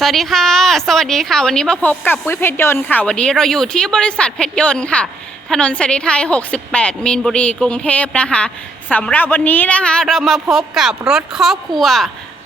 สวัสดีค่ะ สวัสดีค่ะ วันนี้มาพบกับปุ้ยเพชรยนต์ค่ะ วันนี้เราอยู่ที่บริษัทเพชรยนต์ค่ะ ถนนเสรีไทย 68 มีนบุรีกรุงเทพนะคะสำหรับวันนี้นะคะ เรามาพบกับรถครอบครัว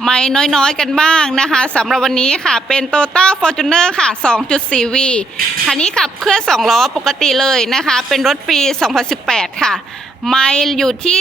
ไม่น้อยๆกันบ้างนะคะสำหรับวันนี้ค่ะเป็น t o y o t a Fortuner ค่ะ 2.4V คันนี้ขับเคลื่อน2ล้อปกติเลยนะคะ เป็นรถปี 2018 ค่ะ ไม่อยู่ที่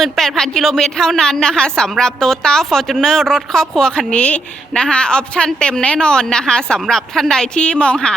28,000 กิโลเมตรเท่านั้นนะคะสำหรับ t o y o t a Fortuner รถครอบครัวคันนี้นะคะออปชั่นเต็มแน่นอนนะคะสำหรับท่านใดที่มองหา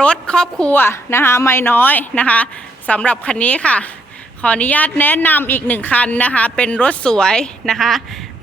รถครอบครัวนะคะไม่น้อยนะคะสำหรับคันนี้ค่ะ ขออนุญาตแนะนำอีกหนึ่งคันนะคะ เป็นรถสวยนะคะ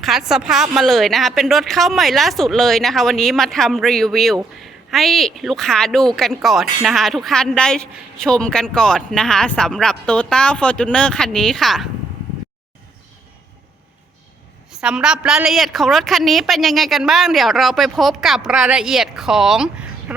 คัดสภาพมาเลยนะคะ เป็นรถเข้าใหม่ล่าสุดเลยนะคะ วันนี้มาทำรีวิว ให้ลูกค้าดูกันก่อนนะคะ ทุกท่านได้ชมกันก่อนนะคะสำหรับ t o y o t a Fortuner คันนี้ค่ะสำหรับรายละเอียดของรถคันนี้เป็นยังไงกันบ้าง เดี๋ยวเราไปพบกับรายละเอียดของ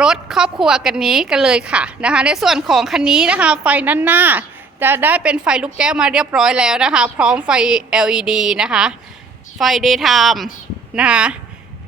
รถครอบครัวกันนี้กันเลยค่ะนะคะ ในส่วนของคันนี้นะคะ ไฟด้านหน้า จะได้เป็นไฟลูกแก้วมาเรียบร้อยแล้วนะคะ พร้อมไฟ LED นะคะ ไฟ daytime นะคะ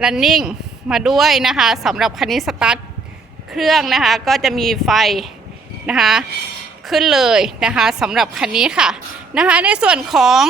running มาด้วยนะคะสำหรับคันนี้สตาร์ทเครื่องนะคะก็จะมีไฟนะคะขึ้นเลยนะคะสำหรับคันนี้ค่ะนะคะในส่วนของ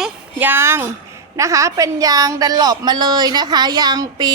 ยางนะคะเป็นยางดันหลบมาเลยนะคะยางปี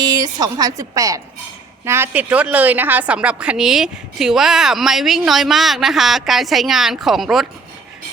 2018นะคะติดรถเลยนะคะสำหรับคันนี้ถือว่าไม่วิ่งน้อยมากนะคะการใช้งานของรถ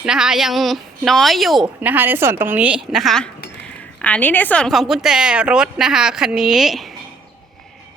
นะคะยังน้อยอยู่นะคะในส่วนตรงนี้นะคะอันนี้ในส่วนของกุญแจรถนะคะคันนี้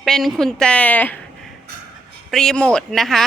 เป็นกุญแจรีโมทนะคะ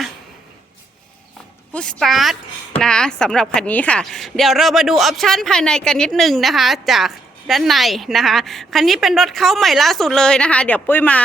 พุสตาร์ทนะคะสำหรับคันนี้ค่ะ เดี๋ยวเรามาดูออปชันภายในกันนิดนึงนะคะ จากด้านในนะคะ คันนี้เป็นรถเข้าใหม่ล่าสุดเลยนะคะ เดี๋ยวปุ้ยมา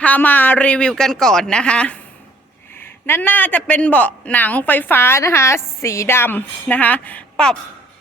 พามารีวิวกันก่อนนะคะด้านหน้าจะเป็นเบาะหนังไฟฟ้านะคะ สีดำนะคะ ปรับ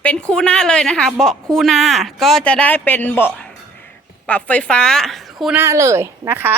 เป็นคู่หน้าเลยนะคะ เบาะคู่หน้าก็จะได้เป็นเบาะปรับไฟฟ้า คู่หน้าเลยนะคะ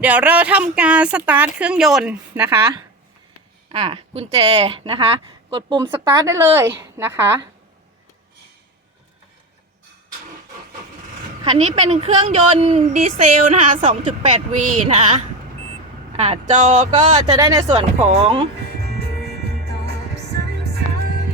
เดี๋ยวเราทำการสตาร์ทเครื่องยนต์นะคะ อ่ากุญแจนะคะ กดปุ่มสตาร์ทได้เลยนะคะคันนี้เป็นเครื่องยนต์ดีเซลนะคะ 2.8V นะคะอ่าจอก็จะได้ในส่วนของ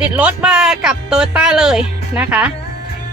ติดรถมากับโตโยต้าเลยนะคะ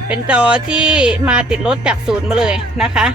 เป็นจอที่มาติดรถจากศูนย์มาเลยนะคะ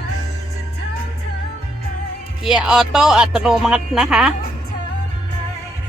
เกียร์ออโต้อัตโนมัตินะคะ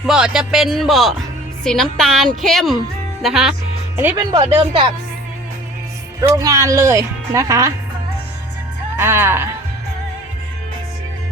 เบาะจะเป็นเบาะสีน้ำตาลเข้มนะคะ อันนี้เป็นเบาะเดิมจากโรงงานเลยนะคะ อ่า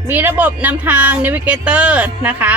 มีระบบนำทาง Navigator นะคะ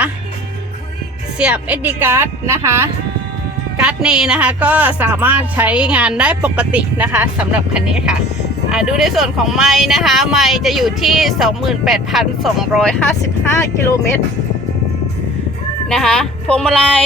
เสียบ SD card นะคะ การ์ดเนนะคะ ก็สามารถใช้งานได้ปกตินะคะสำหรับคันนี้ค่ะดูในส่วนของไม้นะคะ ไม้จะอยู่ที่ 28,255 กิโลเมตรนะคะพวงมาลัย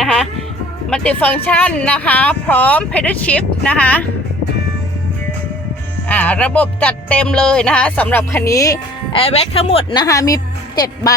นะคะมัลติฟังก์ชันนะคะ พร้อม pedal shift นะคะอ่าระบบจัดเต็มเลยนะคะสำหรับคันนี้แอร์แบ็กทั้งหมดนะคะ มี 7 ใบ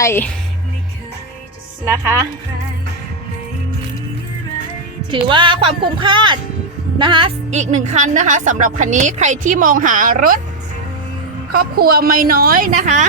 นะคะ ถือว่าความคุ้มค่านะคะอีกหนึ่งคันนะคะสำหรับคันนี้ใครที่มองหารถ ครอบครัวไม่น้อยนะคะ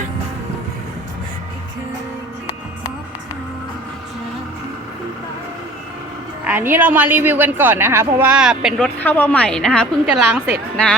อันนี้เรามารีวิวกันก่อนนะคะ เพราะว่าเป็นรถเข้ามาใหม่นะคะเพิ่งจะล้างเสร็จนะ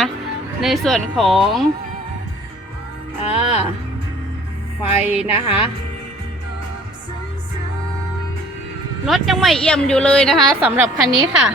ในส่วนของอไฟนะคะ รถยังใหม่เอี่ยมอยู่เลยนะคะสำหรับคันนี้ค่ะ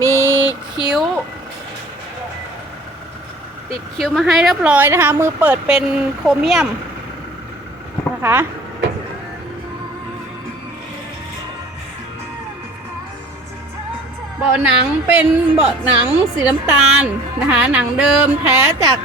มีคิ้ว ติดคิ้วมาให้เรียบร้อยนะคะ มือเปิดเป็นโครเมียมนะคะเบาะหนังเป็นเบาะหนังสีน้ำตาลนะคะ หนังเดิมแท้จาก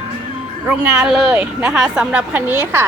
โรงงานเลยนะคะสำหรับคันนี้ค่ะ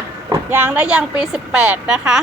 ยางได้ยางปี 18 นะคะ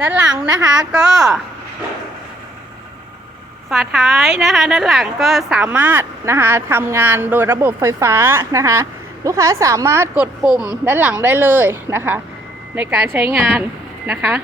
ด้านหลังนะคะก็ ฝาท้ายนะคะ ด้านหลังก็สามารถนะคะทำงานโดยระบบไฟฟ้านะคะ ลูกค้าสามารถกดปุ่มด้านหลังได้เลยนะคะ ในการใช้งานนะคะ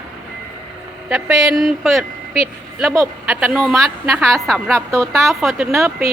จะเป็นเปิดปิดระบบอัตโนมัตินะคะสำหรับ Toyota Fortuner ปี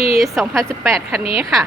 2018 คันนี้ค่ะ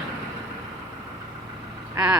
อ่า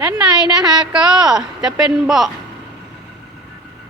ด้านในนะคะก็จะเป็นเบาะ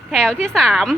แถวที่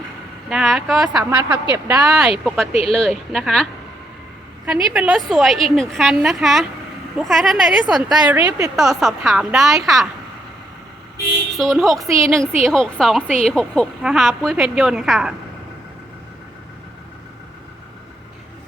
3นะคะก็สามารถพับเก็บได้ปกติเลยนะคะ คันนี้เป็นรถสวยอีกหนึ่งคันนะคะ ลูกค้าท่านใดที่สนใจรีบติดต่อสอบถามได้ค่ะ 0641462466 นะคะปุ้ยเพชรยนต์ค่ะ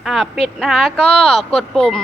อ่าปิดนะคะก็กดปุ่ม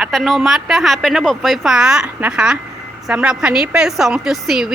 อัตโนมัตินะคะ เป็นระบบไฟฟ้านะคะสำหรับคันนี้เป็น 2.4V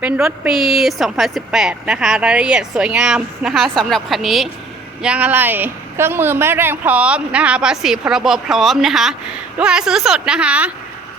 เป็นรถปี 2018 นะคะ รายละเอียดสวยงามนะคะสำหรับคันนี้ยางอะไรเครื่องมือไม่แรงพร้อมนะคะภาษีพรบพร้อมนะคะลูกค้าซื้อสดนะคะ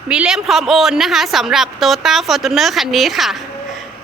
มีเล่มพร้อมโอนนะคะสำหรับ Toyota Fortuner คันนี้ค่ะ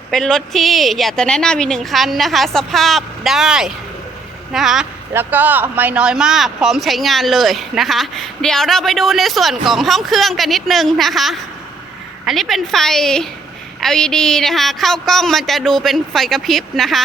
เป็นรถที่อยากจะแนะนำอีกหนึ่งคันนะคะ สภาพได้ นะคะ แล้วก็ไม่น้อยมากพร้อมใช้งานเลยนะคะ เดี๋ยวเราไปดูในส่วนของห้องเครื่องกันนิดนึงนะคะ อันนี้เป็นไฟ LED นะคะ เข้ากล้องมันจะดูเป็นไฟกระพริบนะคะ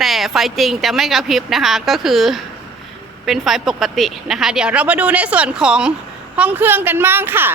แต่ไฟจริงจะไม่กระพริบนะคะ ก็คือเป็นไฟปกตินะคะ เดี๋ยวเรามาดูในส่วนของห้องเครื่องกันบ้างค่ะ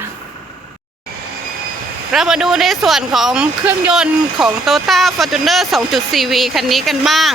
เรามาดูในส่วนของเครื่องยนต์ของ Toyota Fortuner 2.4V คันนี้กันบ้าง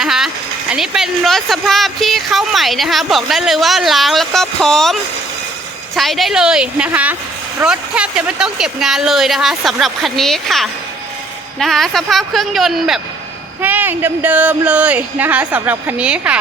นะคะ อันนี้เป็นรถสภาพที่เข้าใหม่นะคะ บอกได้เลยว่าล้างแล้วก็พร้อมใช้ได้เลยนะคะ รถแทบจะไม่ต้องเก็บงานเลยนะคะสำหรับคันนี้ค่ะนะคะ สภาพเครื่องยนต์แบบแห้งเดิมๆเลยนะคะสำหรับคันนี้ค่ะ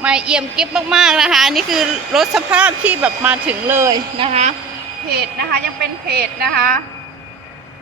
ไม่เอี่ยมกิ๊บมากๆนะคะ นี่คือรถสภาพที่แบบมาถึงเลยนะคะ เพจนะคะยังเป็นเพจนะคะ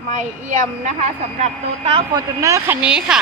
ไม่เอี่ยมนะคะสำหรับ Toyota Fortuner คันนี้ค่ะ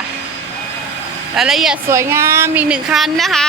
รายละเอียดสวยงามอีกหนึ่งคันนะคะ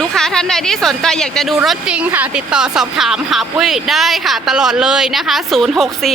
ลูกค้าท่านใดที่สนใจอยากจะดูรถจริงค่ะ ติดต่อสอบถามหาปุ้ยได้ค่ะ ตลอดเลยนะคะ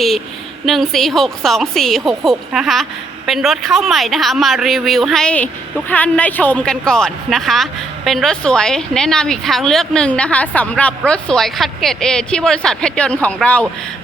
064 146 2466 นะคะ เป็นรถเข้าใหม่นะคะ มารีวิวให้ทุกท่านได้ชมกันก่อนนะคะ เป็นรถสวยแนะนำอีกทางเลือกหนึ่งนะคะสำหรับรถสวยคัดเกรด A ที่บริษัทเพชรยนต์ของเรา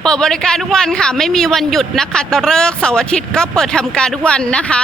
เปิดบริการทุกวันค่ะ ไม่มีวันหยุดนะคะตะเลิกเสาร์อาทิตย์ก็เปิดทำการทุกวันนะคะ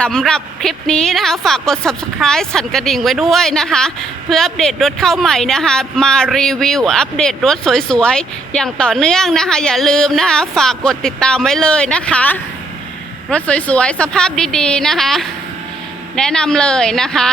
สำหรับคลิปนี้นะคะฝากกด subscribe สั่นกระดิ่งไว้ด้วยนะคะ เพื่ออัปเดตรถเข้าใหม่นะคะ มารีวิวอัปเดตรถสวยๆ อย่างต่อเนื่องนะคะ อย่าลืมนะคะ ฝากกดติดตามไว้เลยนะคะ รถสวยๆ สภาพดีๆนะคะ แนะนำเลยนะคะ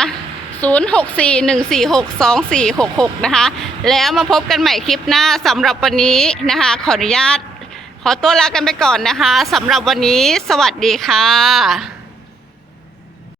0641462466 นะคะ แล้วมาพบกันใหม่คลิปหน้าสำหรับวันนี้นะคะ ขออนุญาตขอตัวลากันไปก่อนนะคะสำหรับวันนี้ สวัสดีค่ะ